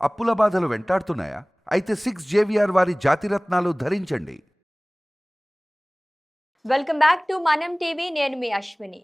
అప్పుల బాధలు వెంటాడుతున్నాయా? అయితే సిక్స్ జేవిఆర్ వారి జాతిరత్నాలు ధరించండి. Welcome back to Manam TV నేను మీ అశ్విని.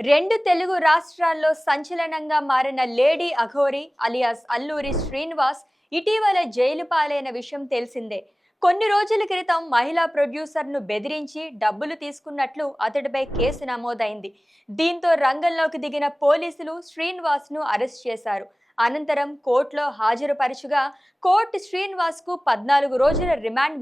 రెండు తెలుగు రాష్ట్రాల్లో సంచలనంగా మారిన లేడీ అఘోరి అలియాస్ అల్లూరి శ్రీనివాస్ ఇటీవల జైలు పాలైన విషయం తెలిసిందే. కొన్ని రోజుల క్రితం మహిళా ప్రొడ్యూసర్ను బెదిరించి డబ్బులు తీసుకున్నట్లు అతడిపై కేసు నమోదైంది. దీంతో రంగంలోకి దిగిన పోలీసులు శ్రీనివాస్ను అరెస్ట్ చేశారు. అనంతరం కోర్టులో హాజరుపరచగా కోర్టు శ్రీనివాస్కు పద్నాలుగు రోజుల రిమాండ్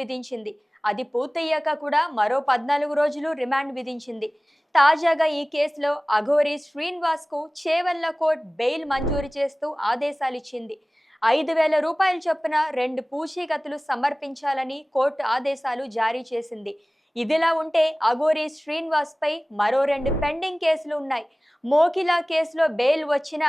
విధించింది. అది పూర్తయ్యాక కూడా మరో పద్నాలుగు రోజులు రిమాండ్ విధించింది. తాజాగా ఈ కేసులో అఘోరి శ్రీనివాస్కు చేవల్ల కోర్టు బెయిల్ మంజూరు చేస్తూ ఆదేశాలిచ్చింది. ఐదు వేల రూపాయల చొప్పున రెండు పూచీకత్తులు సమర్పించాలని కోర్టు ఆదేశాలు జారీ చేసింది. ఇదిలా ఉంటే అఘోరి శ్రీనివాస్పై మరో రెండు పెండింగ్ కేసులు ఉన్నాయి. మోకిలా కేసులో బెయిల్ వచ్చిన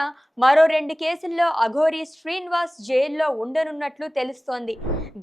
మరో రెండు కేసుల్లో అఘోరి శ్రీనివాస్ జైల్లో ఉండనున్నట్లు తెలుస్తోంది.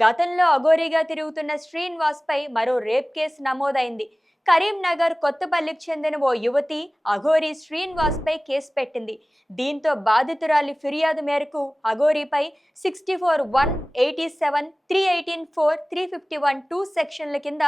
గతంలో అఘోరిగా తిరుగుతున్న శ్రీనివాస్పై మరో రేప్ కేసు నమోదైంది. కరీంనగర్ కొత్తపల్లికి చెందిన ఓ యువతి అఘోరి శ్రీనివాస్పై కేసు పెట్టింది. దీంతో బాధితురాలి ఫిర్యాదు మేరకు అఘోరీపై sixty four one eighty seven three eighteen four three fifty one two సెక్షన్ల కింద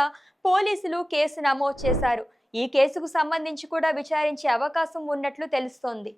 పోలీసులు కేసు నమోదు చేశారు. ఈ కేసుకు సంబంధించి కూడా విచారించే అవకాశం ఉన్నట్లు తెలుస్తోంది.